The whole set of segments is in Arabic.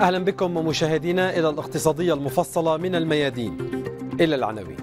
أهلا بكم مشاهدينا إلى الاقتصادية المفصلة من الميادين إلى العناوين.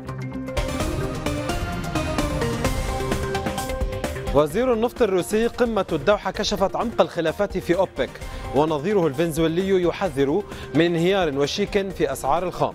وزير النفط الروسي قمة الدوحة كشفت عمق الخلافات في أوبك ونظيره الفنزويلي يحذر من انهيار وشيك في أسعار الخام.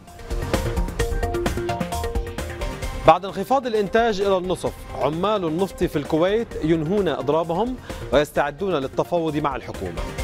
بعد انخفاض الإنتاج إلى النصف عمال النفط في الكويت ينهون إضرابهم ويستعدون للتفاوض مع الحكومة.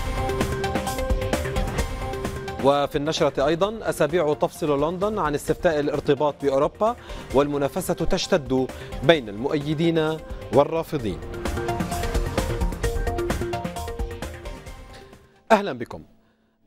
وفي النشرة أيضا أسابيع تفصل لندن عن استفتاء الارتباط بأوروبا والمنافسة تشتد بين المؤيدين والرافضين. أهلا بكم.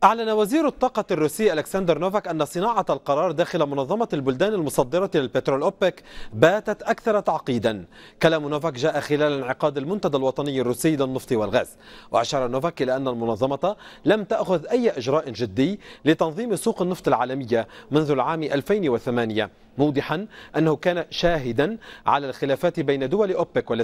أعلن وزير الطاقة الروسي ألكسندر نوفاك أن صناعة القرار داخل منظمة البلدان المصدرة للبترول أوبك باتت أكثر تعقيدا. كلام نوفاك جاء خلال انعقاد المنتدى الوطني الروسي للنفط والغاز. وأشار نوفاك إلى أن المنظمة لم تأخذ أي إجراء جدي لتنظيم سوق النفط العالمية منذ العام 2008 موضحا أنه كان شاهدا على الخلافات بين دول أوبك ولا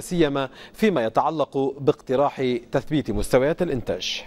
سيما فيما يتعلق باقتراح تثبيت مستويات الإنتاج.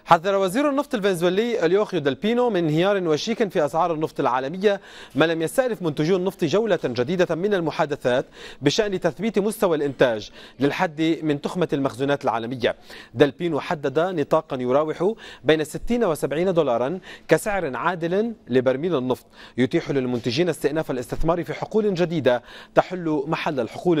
حذر وزير النفط الفنزويلي اليوخيو دالبينو من انهيار وشيك في أسعار النفط العالمية ما لم يستأنف منتجو النفط جولة جديدة من المحادثات بشأن تثبيت مستوى الإنتاج للحد من تخمة المخزونات العالمية. دالبينو حدد نطاقا يراوح بين 60 و 70 دولارا كسعر عادل لبرميل النفط يتيح للمنتجين استئناف الاستثمار في حقول جديدة تحل محل الحقول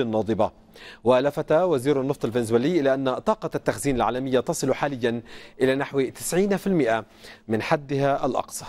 الناضبة. ولفت وزير النفط الفنزويلي إلى أن طاقة التخزين العالمية تصل حاليا إلى نحو 90% من حدها الأقصى.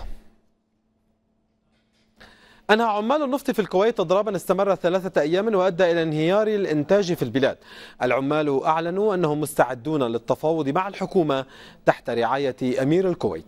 أنهى عمال النفط في الكويت إضرابا استمر ثلاثة أيام وأدى إلى انهيار الإنتاج في البلاد. العمال أعلنوا أنهم مستعدون للتفاوض مع الحكومة تحت رعاية أمير الكويت.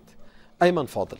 أيمن فاضل.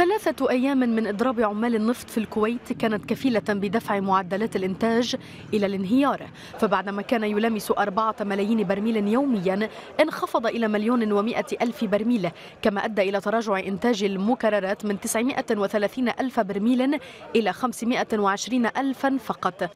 ثلاثة أيام من إضراب عمال النفط في الكويت كانت كفيلة بدفع معدلات الإنتاج إلى الانهيار. فبعدما كان يلامس أربعة ملايين برميل يوميا انخفض إلى مليون ومائة ألف برميل كما أدى إلى تراجع إنتاج المكررات من 930 ألف برميل إلى 520 ألفا فقط.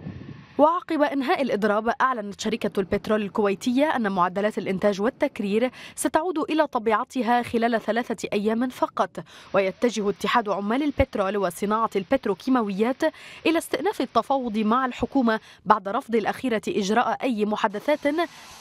وعقب إنهاء الإضراب أعلنت شركة البترول الكويتية أن معدلات الإنتاج والتكرير ستعود إلى طبيعتها خلال ثلاثة أيام فقط. ويتجه اتحاد عمال البترول وصناعة البتروكيماويات إلى استئناف التفاوض مع الحكومة بعد رفض الأخيرة إجراء أي محادثات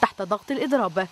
تحت ضغط الإضراب.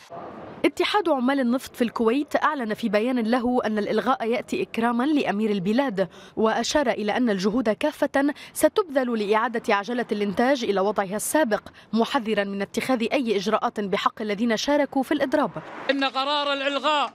اتحاد عمال النفط في الكويت أعلن في بيان له أن الإلغاء يأتي إكراما لأمير البلاد وأشار إلى أن الجهود كافة ستبذل لإعادة عجلة الإنتاج إلى وضعها السابق محذرا من اتخاذ أي إجراءات بحق الذين شاركوا في الإضراب. إن قرار الإلغاء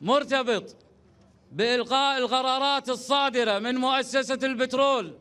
مرتبط بإلغاء القرارات الصادرة من مؤسسة البترول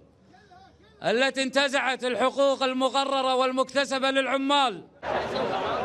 التي انتزعت الحقوق المقررة والمكتسبة للعمال.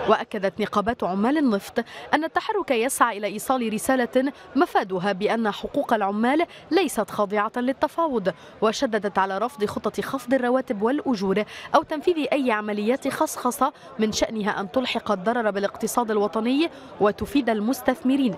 وأكدت نقابات عمال النفط أن التحرك يسعى إلى إيصال رسالة مفادها بأن حقوق العمال ليست خاضعة للتفاوض وشددت على رفض خطط خفض الرواتب والأجور أو تنفيذ أي عمليات خصخصة من شأنها أن تلحق الضرر بالاقتصاد الوطني وتفيد المستثمرين.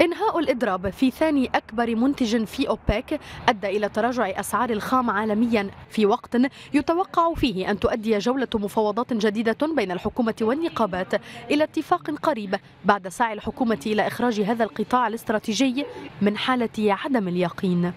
إنهاء الإضراب في ثاني أكبر منتج في أوبك أدى إلى تراجع أسعار الخام عالميا. في وقت يتوقع فيه أن تؤدي جولة مفاوضات جديدة بين الحكومة والنقابات إلى اتفاق قريب بعد سعي الحكومة إلى إخراج هذا القطاع الاستراتيجي من حالة عدم اليقين.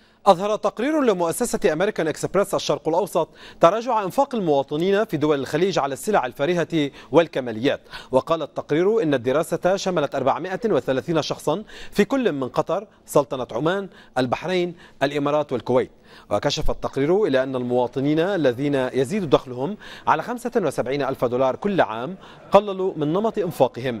أظهر تقرير لمؤسسة أمريكان إكسبريس الشرق الأوسط تراجع إنفاق المواطنين في دول الخليج على السلع الفارهة والكماليات. وقال التقرير إن الدراسة شملت 430 شخصا في كل من قطر سلطنة عمان البحرين الإمارات والكويت. وكشف التقرير إلى أن المواطنين الذين يزيد دخلهم على 75 ألف دولار كل عام قللوا من نمط إنفاقهم.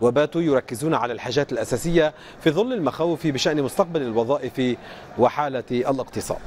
وباتوا يركزون على الحاجات الأساسية في ظل المخاوف بشأن مستقبل الوظائف وحالة الاقتصاد.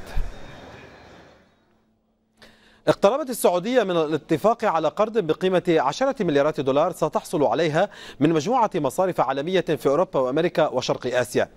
اقتربت السعودية من الاتفاق على قرض بقيمة عشرة مليارات دولار ستحصل عليها من مجموعة مصارف عالمية في أوروبا وأمريكا وشرق آسيا.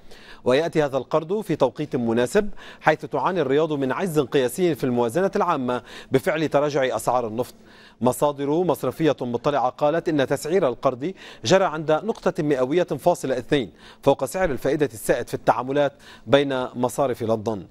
ويأتي هذا القرض في توقيت مناسب حيث تعاني الرياض من عجز قياسي في الموازنة العامة بفعل تراجع أسعار النفط. مصادر مصرفية مطلعة قالت إن تسعير القرض جرى عند نقطة مئوية فاصلة اثنين فوق سعر الفائدة السائد في التعاملات بين مصارف لندن.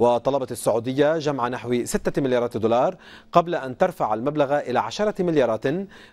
وطلبت السعودية جمع نحو 6 مليارات دولار قبل أن ترفع المبلغ إلى 10 مليارات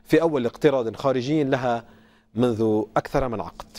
في أول اقتراض خارجي لها منذ أكثر من عقد.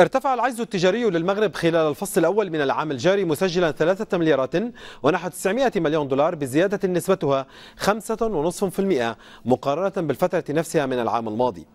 ارتفع العجز التجاري للمغرب خلال الفصل الأول من العام الجاري مسجلا 3 مليارات ونحو 900 مليون دولار بزيادة نسبتها 5.5% مقارنة بالفترة نفسها من العام الماضي.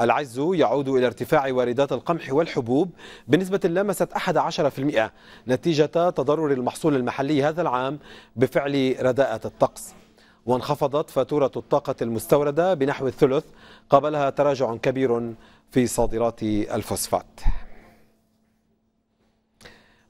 العجز يعود إلى ارتفاع واردات القمح والحبوب بنسبة لمست 11% نتيجة تضرر المحصول المحلي هذا العام بفعل رداءة الطقس. وانخفضت فاتورة الطاقة المستوردة بنحو الثلث قبلها تراجع كبير في صادرات الفوسفات.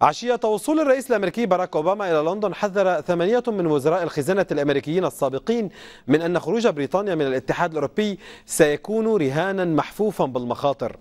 عشية وصول الرئيس الأمريكي باراك أوباما إلى لندن حذر ثمانية من وزراء الخزانة الأمريكيين السابقين من أن خروج بريطانيا من الاتحاد الأوروبي سيكون رهانا محفوفا بالمخاطر.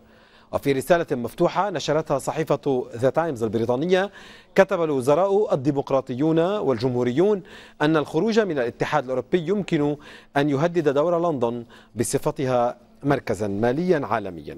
وفي رسالة مفتوحة نشرتها صحيفة ذا تايمز البريطانية كتب الوزراء الديمقراطيون والجمهوريون أن الخروج من الاتحاد الأوروبي يمكن أن يهدد دور لندن بصفتها مركزا ماليا عالميا.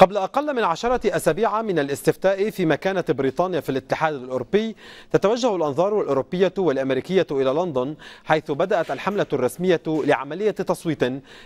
قبل أقل من عشرة أسابيع من الاستفتاء في مكانة بريطانيا في الاتحاد الأوروبي تتوجه الأنظار الأوروبية والأمريكية إلى لندن حيث بدأت الحملة الرسمية لعملية تصويت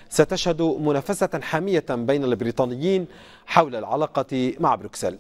ستشهد منافسة حامية بين البريطانيين حول العلاقة مع بروكسل.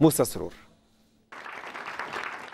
موسى سرور.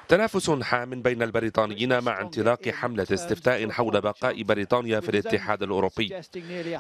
تنافس حام بين البريطانيين مع انطلاق حملة استفتاء حول بقاء بريطانيا في الاتحاد الأوروبي.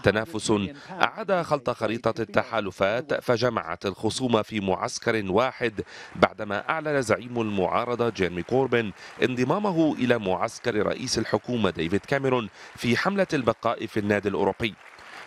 تنافس أعاد خلط خريطة التحالفات فجمعت الخصوم في معسكر واحد بعدما أعلن زعيم المعارضة جيرمي كوربن انضمامه إلى معسكر رئيس الحكومة ديفيد كاميرون في حملة البقاء في النادي الأوروبي.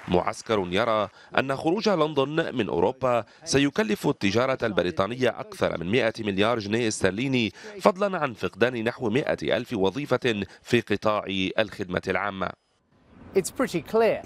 معسكر يرى أن خروج لندن من أوروبا سيكلف التجارة البريطانية أكثر من 100 مليار جنيه استرليني فضلا عن فقدان نحو 100 ألف وظيفة في قطاع الخدمة العامة.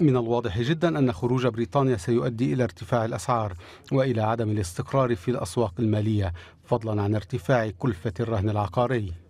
من الواضح جدا أن خروج بريطانيا سيؤدي إلى ارتفاع الأسعار وإلى عدم الاستقرار في الأسواق المالية فضلا عن ارتفاع كلفة الرهن العقاري.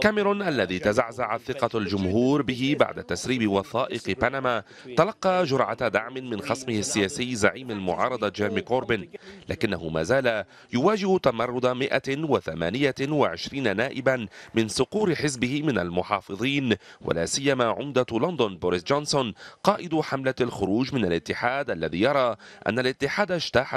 كاميرون الذي تزعزعت ثقة الجمهور به بعد تسريب وثائق بنما تلقى جرعة دعم من خصمه السياسي زعيم المعارضة جيرمي كوربن. لكنه ما زال يواجه تمرد 128 نائبا من صقور حزبه من المحافظين ولا سيما عمدة لندن. بوريس جونسون قائد حملة الخروج من الاتحاد الذي يرى أن الاتحاد اجتاح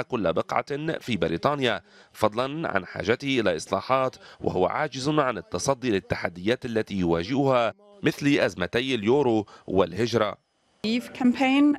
كل بقعة في بريطانيا فضلا عن حاجته إلى إصلاحات وهو عاجز عن التصدي للتحديات التي يواجهها مثل أزمتي اليورو والهجرة.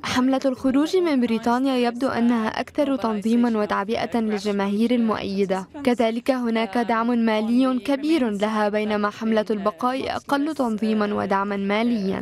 حملة الخروج من بريطانيا يبدو أنها أكثر تنظيما وتعبئة للجماهير المؤيدة. كذلك هناك دعم مالي كبير لها بينما حملة البقاء أقل تنظيما ودعما ماليا.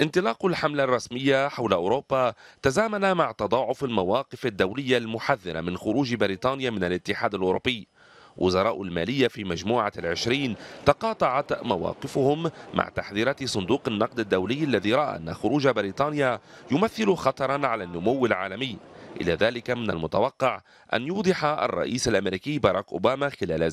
انطلاق الحملة الرسمية حول أوروبا تزامن مع تضاعف المواقف الدولية المحذرة من خروج بريطانيا من الاتحاد الأوروبي. وزراء المالية في مجموعة العشرين تقاطعت مواقفهم مع تحذيرات صندوق النقد الدولي الذي رأى أن خروج بريطانيا يمثل خطرا على النمو العالمي. إلى ذلك من المتوقع أن يوضح الرئيس الأمريكي باراك أوباما خلال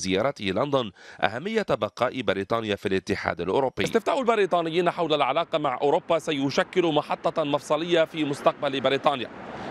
زيارته لندن أهمية بقاء بريطانيا في الاتحاد الأوروبي. استفتاء البريطانيين حول العلاقة مع أوروبا سيشكل محطة مفصلية في مستقبل بريطانيا.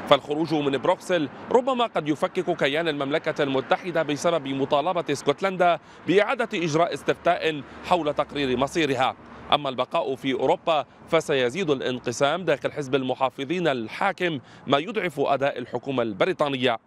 فالخروج من بروكسل ربما قد يفكك كيان المملكة المتحدة بسبب مطالبة اسكتلندا بإعادة إجراء استفتاء حول تقرير مصيرها. أما البقاء في أوروبا فسيزيد الانقسام داخل حزب المحافظين الحاكم ما يضعف أداء الحكومة البريطانية.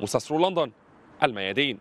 مستصر لندن الميادين.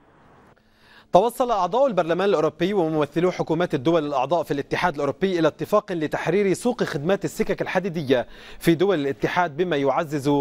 توصل أعضاء البرلمان الأوروبي وممثلو حكومات الدول الأعضاء في الاتحاد الأوروبي إلى اتفاق لتحرير سوق خدمات السكك الحديدية في دول الاتحاد بما يعزز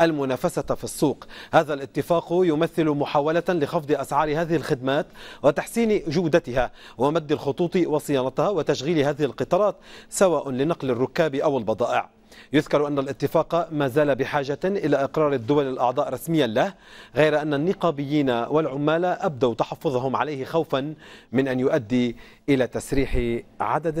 المنافسة في السوق. هذا الاتفاق يمثل محاولة لخفض أسعار هذه الخدمات وتحسين جودتها ومد الخطوط وصيانتها وتشغيل هذه القطارات سواء لنقل الركاب أو البضائع. يذكر أن الاتفاق ما زال بحاجة إلى إقرار الدول الأعضاء رسميا له غير أن النقابيين والعمال أبدوا تحفظهم عليه خوفا من أن يؤدي إلى تسريح عدد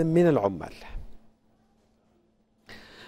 من العمال.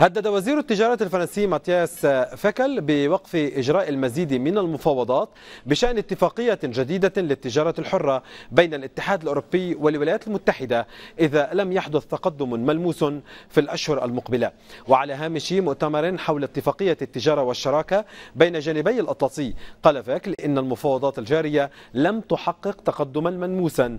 هدد وزير التجارة الفرنسي ماتياس فكل بوقف إجراء المزيد من المفاوضات بشأن اتفاقية جديدة للتجارة الحرة بين الاتحاد الأوروبي والولايات المتحدة إذا لم يحدث تقدم ملموس في الأشهر المقبلة. وعلى هامش مؤتمر حول اتفاقية التجارة والشراكة بين جانبي الأطلسي قال فاكل إن المفاوضات الجارية لم تحقق تقدما ملموسا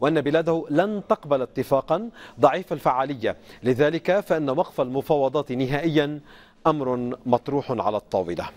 وأن بلاده لن تقبل اتفاقا ضعيف الفعالية. لذلك فإن وقف المفاوضات نهائيا أمر مطروح على الطاولة.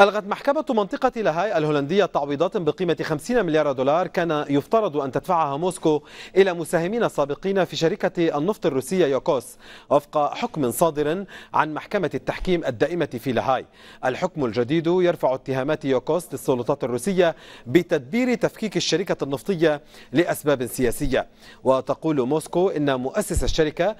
ألغت محكمة منطقة لاهاي الهولندية تعويضات بقيمة 50 مليار دولار كان يفترض أن تدفعها موسكو إلى مساهمين سابقين في شركة النفط الروسية يوكوس وفق حكم صادر عن محكمة التحكيم الدائمة في لاهاي. الحكم الجديد يرفع اتهامات يوكوس للسلطات الروسية بتدبير تفكيك الشركة النفطية لأسباب سياسية. وتقول موسكو إن مؤسس الشركة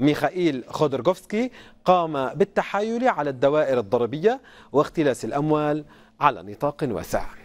ميخائيل خودرغوفسكي قام بالتحايل على الدوائر الضريبية واختلاس الأموال على نطاق واسع.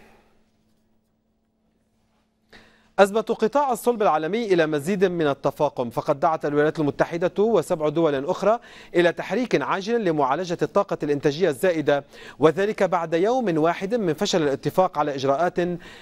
أزمة قطاع الصلب العالمي إلى مزيد من التفاقم فقد دعت الولايات المتحدة وسبع دول أخرى إلى تحريك عاجل لمعالجة الطاقة الإنتاجية الزائدة وذلك بعد يوم واحد من فشل الاتفاق على إجراءات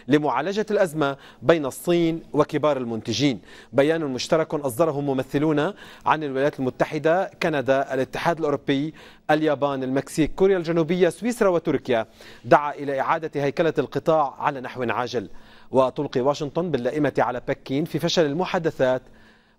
لمعالجة الأزمة بين الصين وكبار المنتجين. بيان مشترك أصدره ممثلون عن الولايات المتحدة كندا الاتحاد الأوروبي اليابان المكسيك كوريا الجنوبية سويسرا وتركيا. دعا إلى إعادة هيكلة القطاع على نحو عاجل. وتلقي واشنطن باللائمة على بكين في فشل المحادثات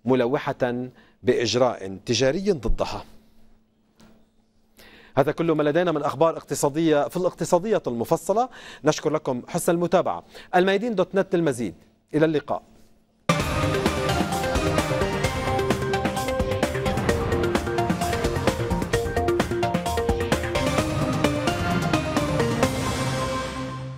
ملوحة بإجراء تجاري ضدها. هذا كل ما لدينا من أخبار اقتصادية في الاقتصادية المفصلة. نشكر لكم حسن المتابعة. الميادين دوت نت للمزيد. إلى اللقاء.